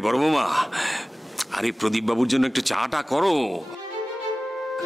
বড় বৌমা। আরে প্রদীপ বাবুর জন্য একটু চাটা করো।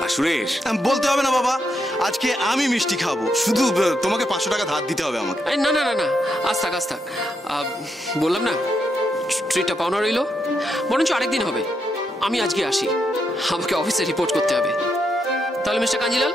আর সুরেশ। বলতে হবে না বাবা আজকে আমি মিষ্টি খাব। শুধু তোমাকে পাঁচশো টাকা ধার দিতে হবে আমাকে। আরে না না না না আজ থাক আজ থাক। বললাম না ট্রিটটা পাওনা রইল। বরঞ্চ আরেকদিন হবে। আমি আজকে আসি। আমাকে অফিসে রিপোর্ট করতে হবে। তাহলে মিস্টার কাঞ্জিলাল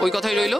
ওই কথাই রইল।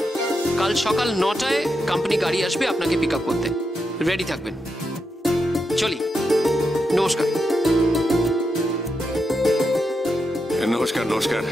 কাল সকাল নটায় কোম্পানি গাড়ি আসবে আপনাকে পিক আপ করতে। রেডি থাকবেন। চলি। নমস্কার। নমস্কার নমস্কার।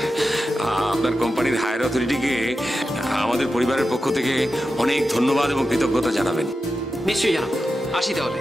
আপনার কোম্পানির হায়ার অথরিটিকে আমাদের পরিবারের পক্ষ থেকে অনেক ধন্যবাদ এবং কৃতজ্ঞতা জানাবেন। নিশ্চয়ই জানাব। আসি তাহলে।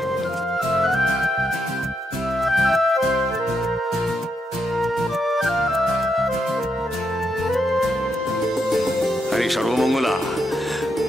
আরে সর্বমঙ্গলা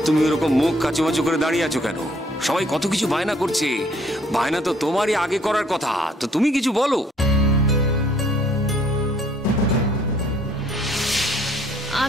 তুমি ওরকম মুখ কাচুমাচু করে দাঁড়িয়ে আছো কেন? সবাই কত কিছু বায়না করছে। বায়না তো তোমারই আগে করার কথা। তো তুমি কিছু বলো।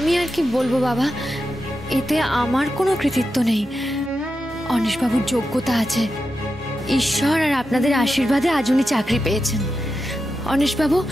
আমি আর কি বলব বাবা? এতে আমার কোনো কৃতিত্ব নেই। অনিশবাবুর যোগ্যতা আছে। ঈশ্বর আর আপনাদের আশীর্বাদে আজ উনি চাকরি পেয়েছেন। অনিশবাবু,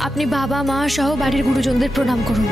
আপনি বাবা, মা সহ বাড়ির গুরুজনদের প্রণাম করুন।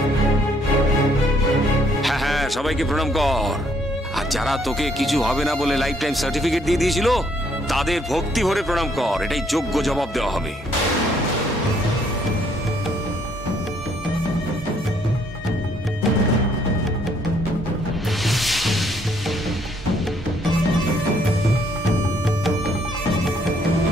হ্যাঁ হ্যাঁ সবাইকে প্রণাম কর। আর যারা তোকে কিছু হবে না বলে লাইফ টাইম সার্টিফিকেট দিয়ে দিয়েছিল, তাদের ভক্তি ভরে প্রণাম কর। এটাই যোগ্য জবাব দেওয়া হবে।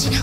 পারছি না।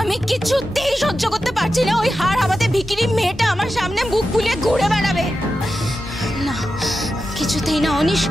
আমি কিছুতেই সহ্য করতে পারছি না। ওই হার আমাদের ভিকিরি মেয়েটা আমার সামনে মুখ ফুলিয়ে ঘুরে বেড়াবে। না, কিছুতেই না, অনিশ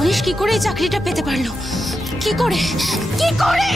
অনিশ কি করে এই চাকরিটা পেতে পারল? কি করে? কি করে?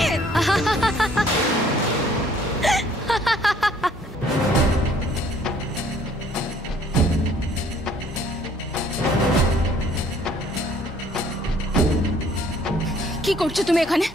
কি করছ তুমি এখানে?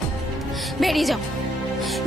বেরিয়ে যাও।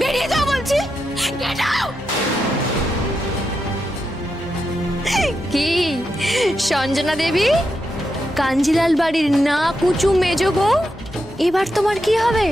বেরিয়ে যাও বলছি। কি? সঞ্জনা দেবী? কাঞ্জিলাল বাড়ির না কুচু মেজো বউ? এবার তোমার কি হবে?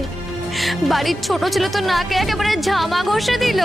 বাড়ির ছোট ছেলে তো নাকে একেবারে ঝামা ঘষে দিল।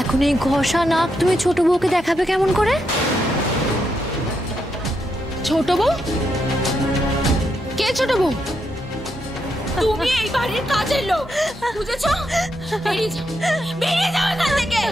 এখন এই ঘষা নাক তুমি ছোট বউকে দেখাবে কেমন করে? ছোট বউ? কে ছোট বউ? তুমি এই বাড়ির কাজের লোক, বুঝেছ? বেরিয়ে যাও। বেরিয়ে যাও এখান থেকে।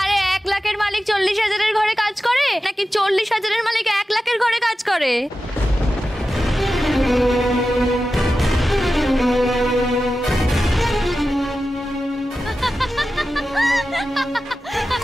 আরে, এক লাখের মালিক চল্লিশ হাজারের ঘরে কাজ করে, নাকি চল্লিশ হাজারের মালিক এক লাখের ঘরে কাজ করে?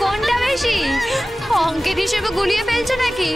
কোনটা বেশি? অঙ্কের হিসেবে গুলিয়ে ফেলছো নাকি?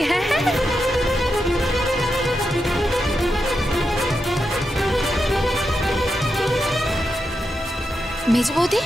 মেজ বৌদি?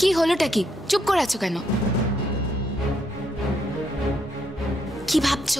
কি হলোটা কি? চুপ করে আছো কেন? কি ভাবছ?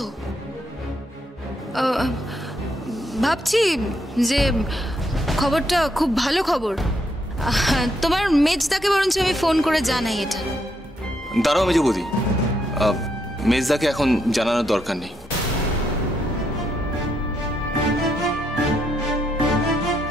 ভাবছি যে খবরটা খুব ভালো খবর। তোমার মেজদাকে বরঞ্চ আমি ফোন করে জানাই এটা। দাঁড়াও মেজো বৌদি। আহ, মেজদাকে এখন জানানোর দরকার নেই।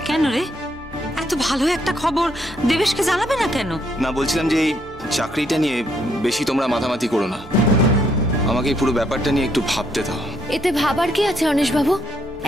কেন রে? এত ভালো একটা খবর দেবেশকে জানাবে না কেন? না বলছিলাম যে এই চাকরিটা নিয়ে বেশি তোমরা মাথামাতি করো না। আমাকে পুরো ব্যাপারটা নিয়ে একটু ভাবতে দাও। এতে ভাবার কি আছে অনিশ বাবু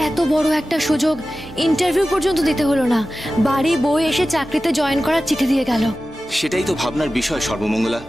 এত বড় একটা সুযোগ ইন্টারভিউ পর্যন্ত দিতে হলো না। বাড়ি বই এসে চাকরিতে জয়েন করার চিঠি দিয়ে গেল। সেটাই তো ভাবনার বিষয়, সর্বমঙ্গলা।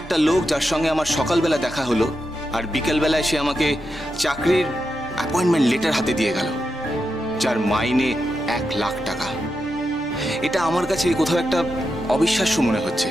একটা লোক যার সঙ্গে আমার সকালবেলা দেখা হলো আর বিকেলবেলায় সে আমাকে চাকরির অ্যাপয়েন্টমেন্ট লেটার হাতে দিয়ে গেল, যার মাইনে এক লাখ টাকা। এটা আমার কাছে কোথাও একটা অবিশ্বাস্য মনে হচ্ছে।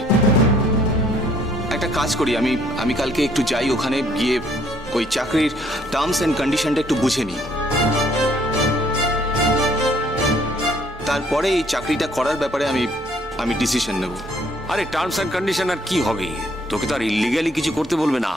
একটা কাজ করি, আমি আমি কালকে একটু যাই ওখানে গিয়ে ওই চাকরির টার্মস অ্যান্ড কন্ডিশনটা একটু বুঝে নিই। তারপরে এই চাকরিটা করার ব্যাপারে আমি আমি ডিসিশন নেব। আরে টার্মস অ্যান্ড কন্ডিশন আর কি হবে? তোকে তো আর ইলিগালি কিছু করতে বলবে না।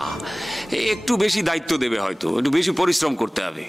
একটু বেশি দায়িত্ব দেবে হয়তো একটু বেশি পরিশ্রম করতে হবে।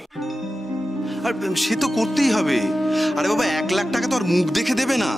আর সে তো করতেই হবে। আরে বাবা এক লাখ টাকা তো আর মুখ দেখে দেবে না।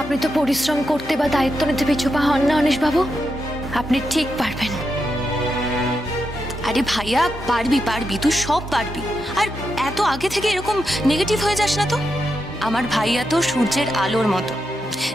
আপনি তো পরিশ্রম করতে বা দায়িত্ব নিতে পিছু পা হন না অনিশ বাবু আপনি ঠিক পারবেন। আরে ভাইয়া পারবি পারবি তুই সব পারবি। আর এত আগে থেকে এরকম নেগেটিভ হয়ে যাস না তো? আমার ভাইয়া তো সূর্যের আলোর মতো।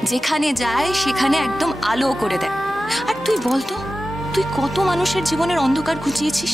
যেখানে যায় সেখানে একদম আলো করে দেয়। আর তুই বলতো তুই কত মানুষের জীবনের অন্ধকার ঘুচিয়েছিস?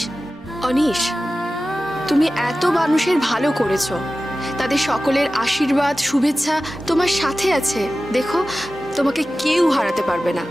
অনিশ তুমি এত মানুষের ভালো করেছ। তাদের সকলের আশীর্বাদ শুভেচ্ছা তোমার সাথে আছে। দেখো তোমাকে কেউ হারাতে পারবে না।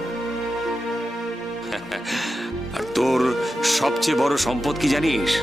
আর তোর সবচেয়ে বড় সম্পদ কি জানিস?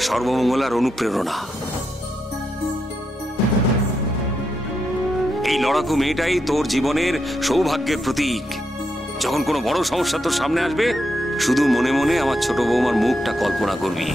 সর্বমঙ্গলার অনুপ্রেরণা। এই লড়াকু মেয়েটাই তোর জীবনের সৌভাগ্যের প্রতীক। যখন কোনো বড় সমস্যা তোর সামনে আসবে, শুধু মনে মনে আমার ছোট বৌমার মুখটা কল্পনা করবি।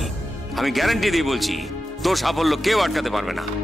আমি গ্যারান্টি দিয়ে বলছি, তোর সাফল্য কেউ আটকাতে পারবে না।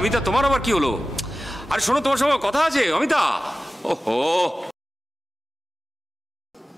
অমিতা, তোমার আবার কি হলো? আরে শোনো, তোমার সঙ্গে কথা আছে, অমিতা। ওহো।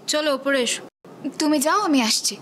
চলো ওপরে এসো। তুমি যাও, আমি আসছি।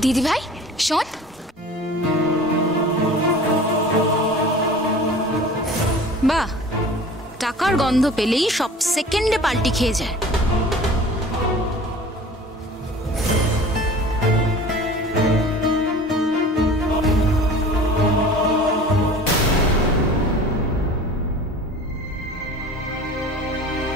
দিদি ভাই, শোন। বাহ, টাকার গন্ধ পেলেই সব সেকেন্ডে পাল্টি খেয়ে যায়।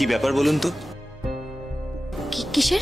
কি ব্যাপার বলুন তো? কি কিসের?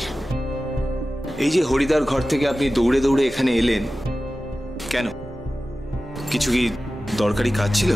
এই যে হরিদার ঘর থেকে আপনি দৌড়ে দৌড়ে এখানে এলেন কেন? কিছু কি দরকারি কাজ ছিল?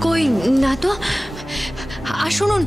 কই না তো। আর শুনুন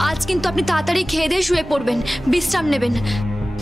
আজ কিন্তু আপনি তাড়াতাড়ি খেয়ে দিয়ে শুয়ে পড়বেন বিশ্রাম নেবেন।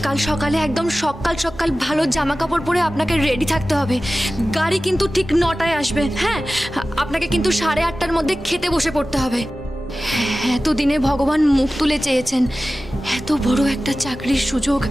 কাল সকালে একদম সকাল সকাল ভালো জামা কাপড় পরে আপনাকে রেডি থাকতে হবে। গাড়ি কিন্তু ঠিক নটায় আসবে হ্যাঁ? আপনাকে কিন্তু সাড়ে আটটার মধ্যে খেতে বসে পড়তে হবে। এতদিনে ভগবান মুখ তুলে চেয়েছেন। এত বড় একটা চাকরির সুযোগ।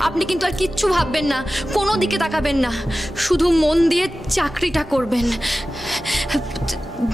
আপনি কিন্তু আর কিচ্ছু ভাববেন না কোনো দিকে তাকাবেন না। শুধু মন দিয়ে চাকরিটা করবেন।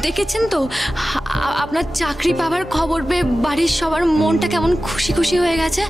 দেখেছেন তো আপনার চাকরি পাওয়ার খবর পেয়ে বাড়ির সবার মনটা কেমন খুশি খুশি হয়ে গেছে?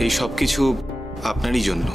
এই সব কিছু আপনারই জন্য।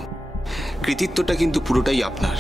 কৃতিত্বটা কিন্তু পুরোটাই আপনার।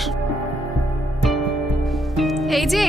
এই যে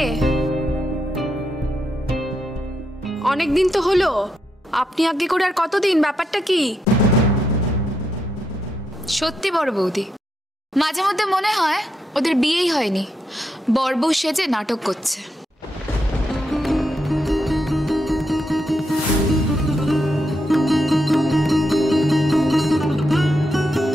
অনেক দিন তো হলো। আপনি আগে করে আর কতদিন? ব্যাপারটা কি? সত্যি বড় বৌদি। মাঝে মধ্যে মনে হয় ওদের বিয়েই হয়নি। বর্ব সেজে নাটক করছে।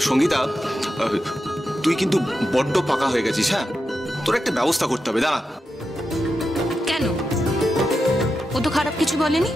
সঙ্গীতা তুই কিন্তু বড্ড পাকা হয়ে গেছিস হ্যাঁ? তোর একটা ব্যবস্থা করতে হবে, দাঁড়া। খারাপ কিছু বলেনি?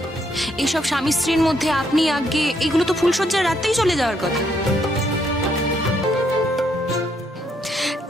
এইসব স্বামী স্ত্রীর মধ্যে আপনি আগে এগুলো তো ফুলসজ্জার রাতেই চলে যাওয়ার কথা।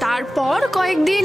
তারপর কয়েকদিন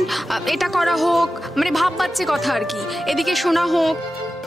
এটা করা হোক মানে ভাব পাচ্ছে কথা আর কি এদিকে শোনা হোক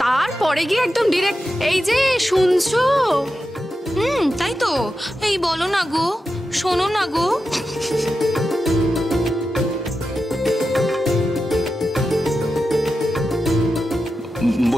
তারপরে গিয়ে একদম ডিরেক্ট এই যে শুনছো? হুম তাই তো। এই বলো না গো শোনো না গো।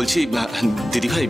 বলছি দিদি ভাই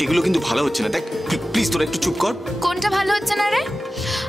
এগুলো কিন্তু ভালো হচ্ছে না। দেখ প্লিজ তোরা একটু চুপ কর। কোনটা ভালো হচ্ছে না রে?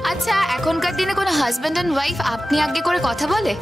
আচ্ছা এখনকার দিনে কোনো হাজব্যান্ড অ্যান্ড ওয়াইফ আপনি আগে করে কথা বলে?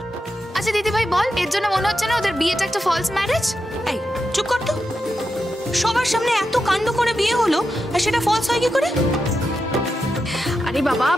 আচ্ছা দিদি ভাই বল এর জন্য মনে হচ্ছে না ওদের বিয়েটা একটা ফলস ম্যারেজ এই চুপ কর তো। সবার সামনে এত কাণ্ড করে বিয়ে হলো আর সেটা ফলস হয় কি করে? আরে বাবা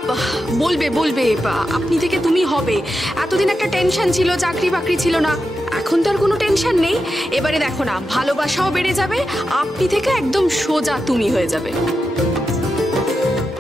বলবে বলবে বা- আপনি থেকে তুমি হবে। এতদিন একটা টেনশন ছিল চাকরি বাকরি ছিল না। এখন তো আর কোনো টেনশন নেই। এবারে দেখো না ভালোবাসাও বেড়ে যাবে আপনি থেকে একদম সোজা তুমি হয়ে যাবে।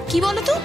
কি বলো তো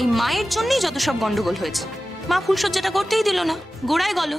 এই মায়ের জন্যই যত সব গন্ডগোল হয়েছে। মা ফুলসজ্জাটা করতেই দিল না গোড়ায় গেল।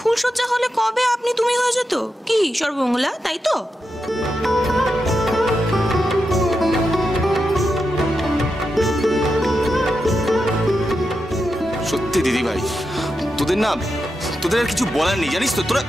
ফুলসজ্জা হলে কবে আপনি তুমি হয়ে যেত? কি সর্বমঙ্গলা তাই তো? সত্যি দিদি ভাই তোদের না তোদের আর কিছু বলার নেই জানিস তো? তোরা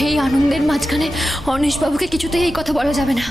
এই আনন্দের মাঝখানে অনিশবাবুকে কিছুতেই এই কথা বলা যাবে না।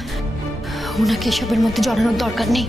ওনাকে এসবের মধ্যে জড়ানোর দরকার নেই।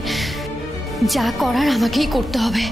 যা করার আমাকেই করতে হবে।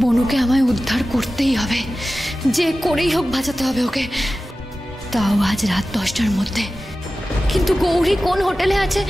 বনুকে আমায় উদ্ধার করতেই হবে। যে করেই হোক বাঁচাতে হবে ওকে। তাও আজ রাত দশটার মধ্যে। কিন্তু গৌরী কোন হোটেলে আছে?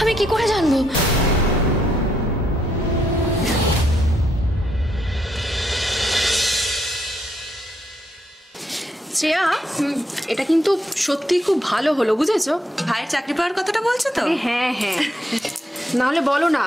আমি কি করে জানব? শ্রেয়া এটা কিন্তু সত্যি খুব ভালো হলো বুঝেছ? ভাইয়ের চাকরি পাওয়ার কথাটা বলছো তো? হ্যাঁ হ্যাঁ। নাহলে বলো না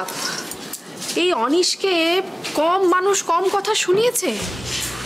এই অনিশকে কম মানুষ কম কথা শুনিয়েছে?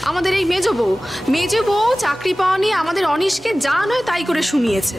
আমাদের এই মেজ বউ মেজ বউ চাকরি পাওয়া নিয়ে আমাদের অনিশকে যা নয় তাই করে শুনিয়েছে।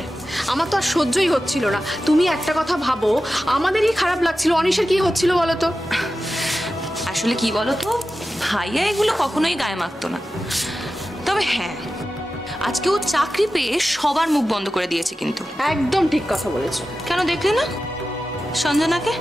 আমার তো আর সহ্যই হচ্ছিল না। তুমি একটা কথা ভাবো আমাদেরই খারাপ লাগছিল অনিশের কি হচ্ছিল বলো তো? আসলে কি বলো তো? ভাইয়া এগুলো কখনোই গায়ে মাখতো না। তবে হ্যাঁ আজকে ও চাকরি পেয়ে সবার মুখ বন্ধ করে দিয়েছে কিন্তু। একদম ঠিক কথা বলেছ। কেন দেখলে না? সঞ্জনাকে?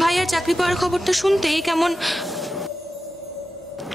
ভাইয়ার চাকরি পাওয়ার খবরটা শুনতেই কেমন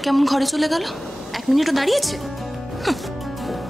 কেমন ঘরে চলে গেল? এক মিনিটও দাঁড়িয়েছে?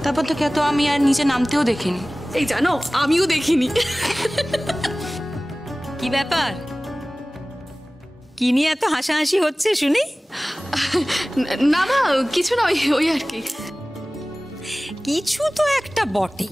তারপর থেকে তো আমি আর নিচে নামতেও দেখিনি। এই জানো আমিও দেখিনি। কি ব্যাপার? কি নিয়ে এত হাসাহাসি হচ্ছে শুনি? না না কিছু না ওই ওই আর কি। কিছু তো একটা বটেই।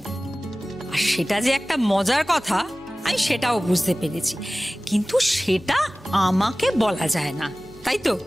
আর সেটা যে একটা মজার কথা আমি সেটাও বুঝতে পেরেছি। কিন্তু সেটা আমাকে বলা যায় না তাই তো?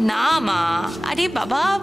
না মা। আরে বাবা।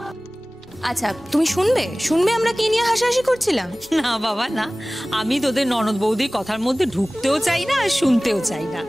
আচ্ছা তুমি শুনবে? শুনবে আমরা কি নিয়ে হাসাহাসি করছিলাম? না বাবা না। আমি তোদের ননদ বৌদির কথার মধ্যে ঢুকতেও চাই না আর শুনতেও চাই না।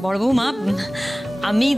বড় বৌমা আমি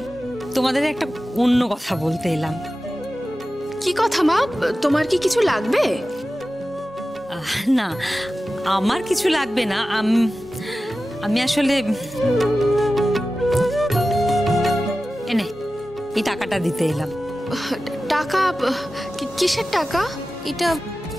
তোমাদের একটা অন্য কথা বলতে এলাম। কি কথা মা? তোমার কি কিছু লাগবে? না আমার কিছু লাগবে না আমি আসলে এনে এই টাকাটা দিতে এলাম। টাকা কিসের টাকা? এটা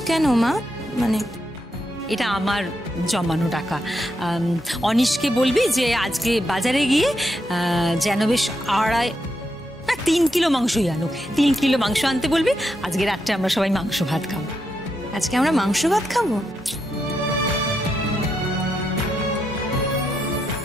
কেন মা? মানে এটা আমার জমানো টাকা। অনিশকে বলবি যে আজকে বাজারে গিয়ে যেন বেশ আড়াই না তিন কিলো মাংসই আনুক। তিন কিলো মাংস আনতে বলবি আজকে রাত্রে আমরা সবাই মাংস ভাত খাব। আজকে আমরা মাংস ভাত খাব।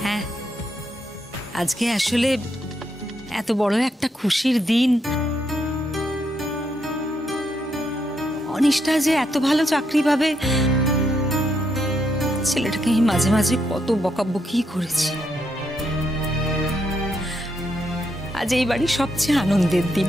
হ্যাঁ আজকে আসলে এত বড় একটা খুশির দিন। অনিষ্ঠা যে এত ভালো চাকরি পাবে, ছেলেটাকে মাঝে মাঝে কত বকাবকি করেছি। আজ এই বাড়ির সবচেয়ে আনন্দের দিন।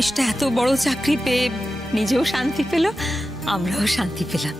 অনিষ্ঠা এত বড় চাকরি পেয়ে নিজেও শান্তি পেল আমরাও শান্তি পেলাম।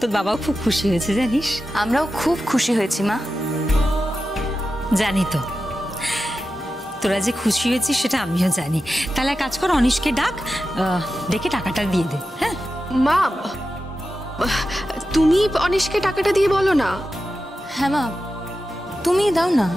তোর বাবাও খুব খুশি হয়েছে জানিস? আমরাও খুব খুশি হয়েছি মা। জানি তো। তোরা যে খুশি হয়েছিস সেটা আমিও জানি। তাহলে এক কাজ কর অনিশকে ডাক ডেকে টাকাটা দিয়ে দে হ্যাঁ? মা তুমি অনিশকে টাকাটা দিয়ে বলো না। হ্যাঁ মা। তুমি দাও না।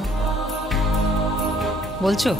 বলছো?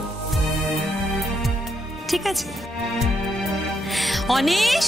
ঠিক আছে? অনিশ?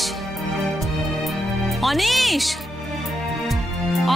অনিশ?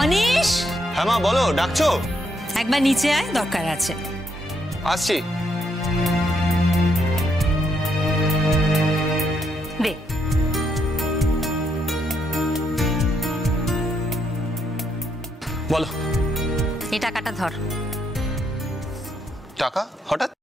অনিশ? হ্যাঁ মা বলো ডাকছো? একবার নিচে আয় দরকার আছে। আসছি। দে। বলো। এই টাকাটা ধর। টাকা? হঠাৎ?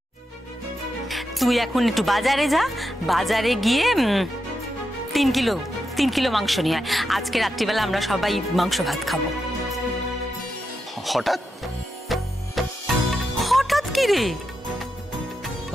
তুই এখন একটু বাজারে যা। বাজারে গিয়ে তিন কিলো তিন কিলো মাংস নিয়ে আয়। আজকে রাত্রিবেলা আমরা সবাই মাংস ভাত খাব। হঠাৎ? হঠাৎ কি রে?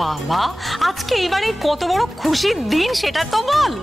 বাবা আজকে এবারে কত বড় খুশির দিন সেটা তো বল।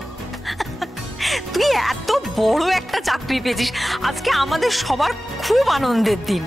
তুই এত বড় একটা চাকরি পেয়েছিস। আজকে আমাদের সবার খুব আনন্দের দিন।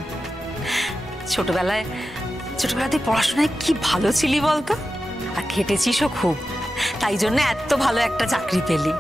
ছোটবেলায় ছোটবেলাতে পড়াশোনায় কি ভালো ছিলি বলতো? আর খেটেছিসও খুব। তাই জন্য এত ভালো একটা চাকরি পেলি।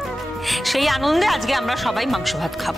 সেই আনন্দে আজকে আমরা সবাই মাংস ভাত খাব।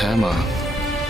হ্যাঁ মা,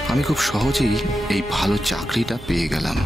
আমি খুব সহজেই এই ভালো চাকরিটা পেয়ে গেলাম।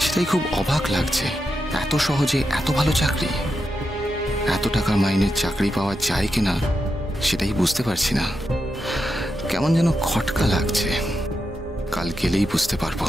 সেটাই খুব অবাক লাগছে, এত সহজে এত ভালো চাকরি। এত টাকার মাইনের চাকরি পাওয়া যায় কিনা, সেটাই বুঝতে পারছি না। কেমন যেন খটকা লাগছে। কাল গেলেই বুঝতে পারব।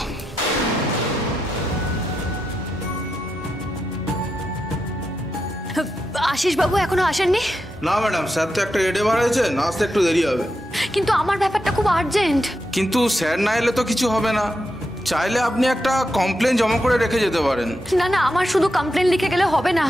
আশিস বাবু এখনও আসেননি? না ম্যাডাম স্যার তো একটা রেডে বার হয়েছে না আসতে একটু দেরি হবে। কিন্তু আমার ব্যাপারটা খুব আর্জেন্ট। কিন্তু স্যার না এলে তো কিছু হবে না। চাইলে আপনি একটা কমপ্লেন জমা করে রেখে যেতে পারেন। না না আমার শুধু কমপ্লেন লিখে গেলে হবে না।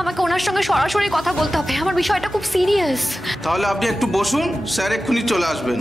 আমাকে ওনার সঙ্গে সরাসরি কথা বলতে হবে। আমার বিষয়টা খুব সিরিয়াস। তাহলে আপনি একটু বসুন স্যার এক্ষুনি চলে আসবেন।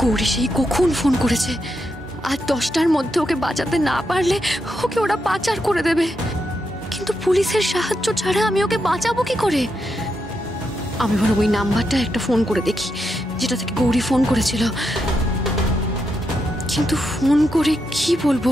গৌরী সেই কখন ফোন করেছে? আর দশটার মধ্যে ওকে বাঁচাতে না পারলে ওকে ওরা পাচার করে দেবে। কিন্তু পুলিশের সাহায্য ছাড়া আমি ওকে বাঁচাবো কি করে? আমি বরং ওই নাম্বারটা একটা ফোন করে দেখি, যেটা থেকে গৌরী ফোন করেছিল। কিন্তু ফোন করে কি বলব?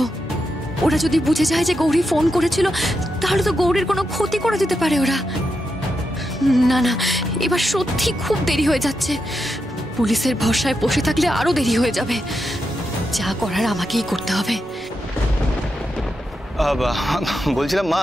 ওরা যদি বুঝে যায় যে গৌরী ফোন করেছিল, তাহলে তো গৌরীর কোনো ক্ষতি করে দিতে পারে ওরা। না না, এবার সত্যি খুব দেরি হয়ে যাচ্ছে। পুলিশের ভরসায় বসে থাকলে আরও দেরি হয়ে যাবে। যা করার আমাকেই করতে হবে। বলছিলাম মা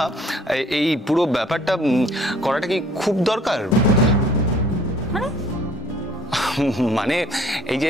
এই পুরো ব্যাপারটা করাটা কি খুব দরকার? মানে এই যে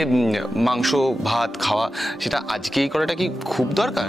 মাংস ভাত খাওয়া সেটা আজকেই করাটা কি খুব দরকার?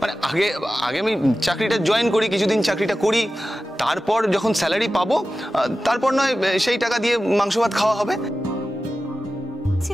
মানে আগে আগে আমি চাকরিটা জয়েন করি কিছুদিন চাকরিটা করি তারপর যখন স্যালারি পাবো তারপর নয় সেই টাকা দিয়ে মাংস ভাত খাওয়া হবে?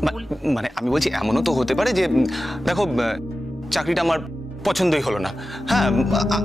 মা- মানে আমি বলছি এমনও তো হতে পারে যে দেখো চাকরিটা আমার পছন্দই হলো না। হ্যাঁ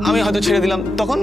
আমি হয়তো ছেড়ে দিলাম তখন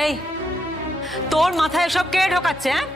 এই তোর মাথায় এসব কে ঢোকাচ্ছে হ্যাঁ?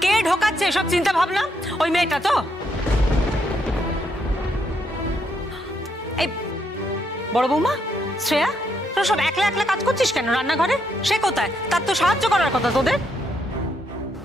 কে ঢোকাচ্ছে এসব চিন্তা ভাবনা? ওই মেয়েটা তো? এই বড় বৌমা শ্রেয়া তোরা সব একলা একলা কাজ করছিস কেন রান্নাঘরে? সে কোথায়? তার তো সাহায্য করার কথা তোদের।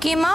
কে মা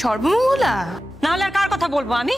সর্বমঙ্গলা? নাহলে আর কার কথা বলব আমি?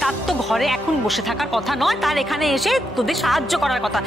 তার তো ঘরে এখন বসে থাকার কথা নয় তার এখানে এসে তোদের সাহায্য করার কথা।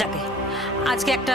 যাকে আজকে একটা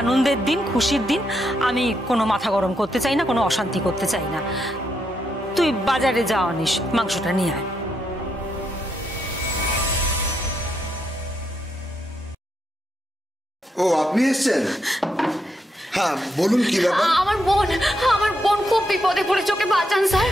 আনন্দের দিন খুশির দিন আমি কোনো মাথা গরম করতে চাই না কোনো অশান্তি করতে চাই না। তুই বাজারে যা আনিস মাংসটা নিয়ে আয়। ও আপনি এসছেন? হ্যাঁ বলুন কি ব্যাপার? আমার বোন আমার বোন খুব বিপদে পড়ে চোখে বাঁচান, স্যার।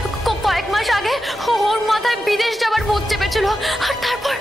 কয়েক মাস আগে ওর মাথায় বিদেশ যাবার ভূত চেপেছিল, আর তারপর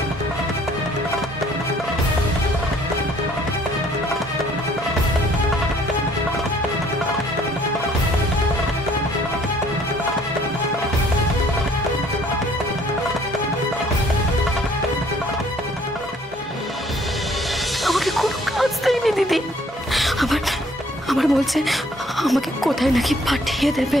পাঠিয়ে দেবে।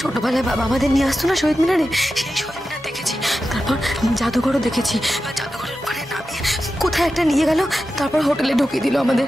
ছোটবেলায় বাবা আমাদের নিয়ে আসতো না শহীদ মিনারে? সেই শহীদ মিনার দেখেছি। তারপর জাদুঘরও দেখেছি। জাদুঘরের ওখানে নামিয়ে কোথায় একটা নিয়ে গেল তারপর হোটেলে ঢুকিয়ে দিল আমাদের।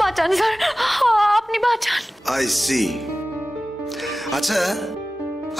বাঁচান স্যার। আপনি বাঁচান। আই সি আচ্ছা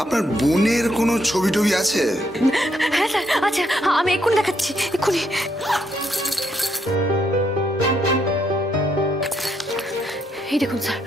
আপনার বোনের কোনো ছবি টবি আছে? হ্যাঁ স্যার আচ্ছা আমি এক্ষুনি দেখাচ্ছি। এক্ষুনি। এই দেখুন স্যার।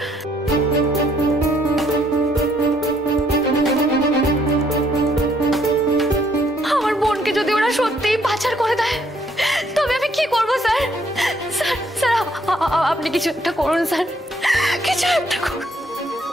আপনি কিছু একটা করুন স্যার। কিছু একটা করুন।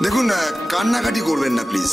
দেখুন কান্নাকাটি করবেন না প্লিজ।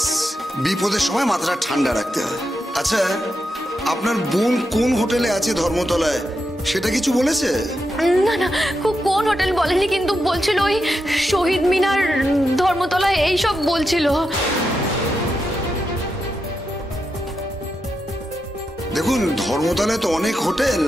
বিপদের সময় মাথাটা ঠান্ডা রাখতে হয়। আচ্ছা আপনার বোন কোন হোটেলে আছে ধর্মতলায়? সেটা কিছু বলেছে? না না কোন হোটেল বলেনি কিন্তু বলছিল ওই শহীদ মিনার ধর্মতলায় এইসব বলছিল। দেখুন ধর্মতলায় তো অনেক হোটেল।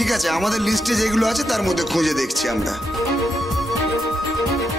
ঠিক আছে আমাদের লিস্টে যেগুলো আছে তার মধ্যে খুঁজে দেখছি আমরা।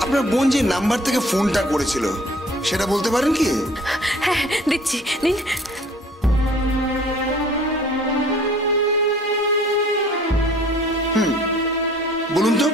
আপনার বোন যে নাম্বার থেকে ফোনটা করেছিল সেটা বলতে পারেন কি? হ্যাঁ দিচ্ছি নিন। বলুন তো।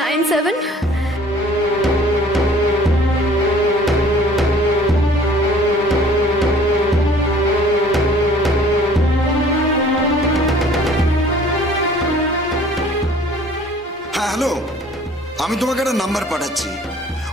নাইন সেভেন আমি তোমাকে একটা নাম্বার পাঠাচ্ছি।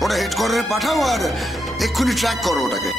ওটা হেড কোয়ার্টারে পাঠাও আর এক্ষুনি ট্র্যাক করো ওটাকে।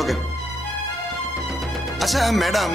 ওকে আচ্ছা ম্যাডাম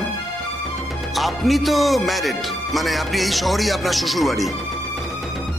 আপনি তো ম্যারিড মানে আপনি এই শহরেই আপনার শ্বশুর বাড়ি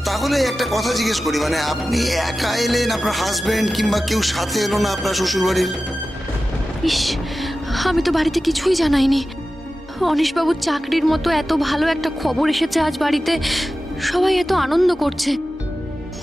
তাহলে একটা কথা জিজ্ঞেস করি মানে আপনি একা এলেন আপনার হাজবেন্ড কিংবা কেউ সাথে এলো না আপনার শ্বশুর বাড়ির ইস, আমি তো বাড়িতে কিছুই জানাইনি। অনিশবাবুর চাকরির মতো এত ভালো একটা খবর এসেছে আজ বাড়িতে। সবাই এত আনন্দ করছে।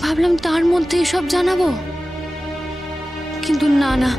ভাবলাম তার মধ্যে এসব জানাব। কিন্তু না না।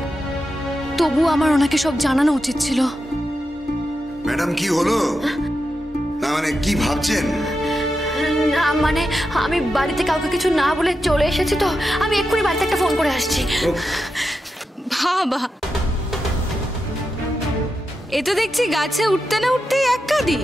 তবু আমার ওনাকে সব জানানো উচিত ছিল। ম্যাডাম কি হলো? না মানে কি ভাবছেন? না মানে আমি বাড়িতে কাউকে কিছু না বলে চলে এসেছি তো। আমি এক্ষুনি বাড়িতে একটা ফোন করে আসছি। বাবা। এ তো দেখছি গাছে উঠতে না উঠতেই এক কাদি।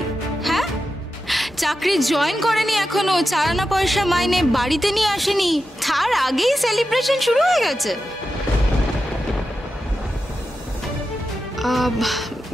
চাকরি জয়েন করেনি এখনও চারানা পয়সা মাইনে বাড়িতে নিয়ে আসেনি। তার আগেই সেলিব্রেশন শুরু হয়ে গেছে।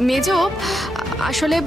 মেজো আসলে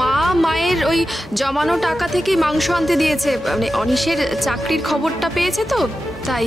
মা মায়ের ওই জমানো টাকা থেকেই মাংস আনতে দিয়েছে। মানে অনিশের চাকরির খবরটা পেয়েছে তো তাই।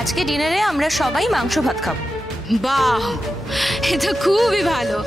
আজকে ডিনারে আমরা সবাই মাংস ভাত খাব। বাহ! এটা খুবই ভালো।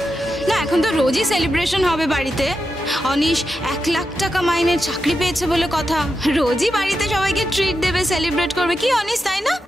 না এখন তো রোজই সেলিব্রেশন হবে বাড়িতে। অনিশ এক লাখ টাকা মাইনের চাকরি পেয়েছে বলে কথা। রোজই বাড়িতে সবাইকে ট্রিট দেবে সেলিব্রেট করবে। কি অনিশ তাই না?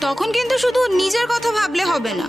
তখন কিন্তু শুধু নিজের কথা ভাবলে হবে না।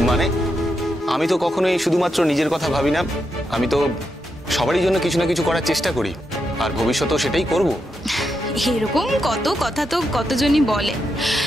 মানে আমি তো কখনোই শুধুমাত্র নিজের কথা ভাবি না। আমি তো সবারই জন্য কিছু না কিছু করার চেষ্টা করি। আর ভবিষ্যতেও সেটাই করব। এরকম কত কথা তো কতজনই বলে।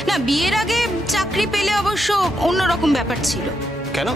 না বিয়ের আগে চাকরি পেলে অবশ্য অন্যরকম ব্যাপার ছিল। কেন?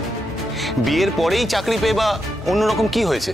বিয়ের পরেই চাকরি পেয়ে বা অন্যরকম কি হয়েছে?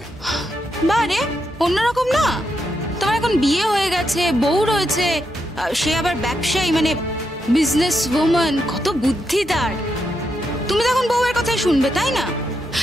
বারে অন্যরকম না। তোমার এখন বিয়ে হয়ে গেছে বউ রয়েছে সে আবার ব্যবসায়ী মানে বিজনেস ওম্যান কত বুদ্ধি তার। তুমি তখন বউয়ের কথাই শুনবে তাই না?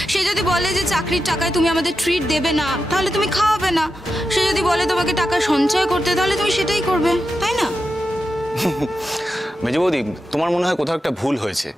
সে যদি বলে যে চাকরির টাকায় তুমি আমাদের ট্রিট দেবে না তাহলে তুমি খাওয়াবে না। সে যদি বলে তোমাকে টাকা সঞ্চয় করতে তাহলে তুমি সেটাই করবে তাই না? মেজ বৌদি তোমার মনে হয় কোথাও একটা ভুল হয়েছে।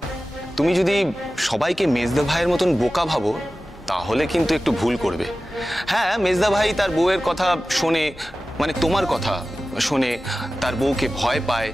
তুমি যদি সবাইকে মেজদা ভাইয়ের মতন বোকা ভাবো তাহলে কিন্তু একটু ভুল করবে। হ্যাঁ মেজদা ভাই তার বউয়ের কথা শোনে মানে তোমার কথা শোনে তার বউকে ভয় পায়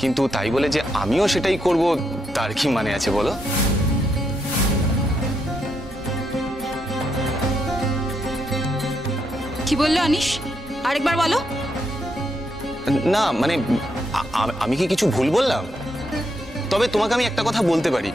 কিন্তু তাই বলে যে আমিও সেটাই করব তার কি মানে আছে বলো? কি বললে অনিশ আরেকবার বলো। না মানে আমি কি কিছু ভুল বললাম? তবে তোমাকে আমি একটা কথা বলতে পারি।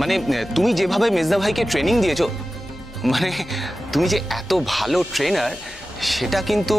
মানে তুমি যেভাবে মেজদা ভাইকে ট্রেনিং দিয়েছ মানে তুমি যে এত ভালো ট্রেনার সেটা কিন্তু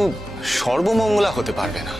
সর্বমঙ্গলা হতে পারবে না।